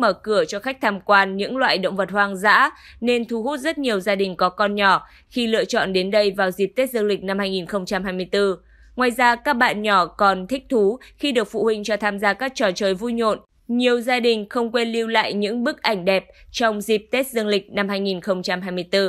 mở cửa cho khách tham quan những loại động vật hoang dã, nên thu hút rất nhiều gia đình có con nhỏ khi lựa chọn đến đây vào dịp Tết Dương lịch năm 2024. Ngoài ra, các bạn nhỏ còn thích thú khi được phụ huynh cho tham gia các trò chơi vui nhộn. Nhiều gia đình không quên lưu lại những bức ảnh đẹp trong dịp Tết Dương lịch năm 2024.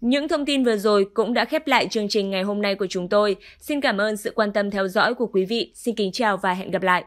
Những thông tin vừa rồi cũng đã khép lại chương trình ngày hôm nay của chúng tôi. Xin cảm ơn sự quan tâm theo dõi của quý vị. Xin kính chào và hẹn gặp lại.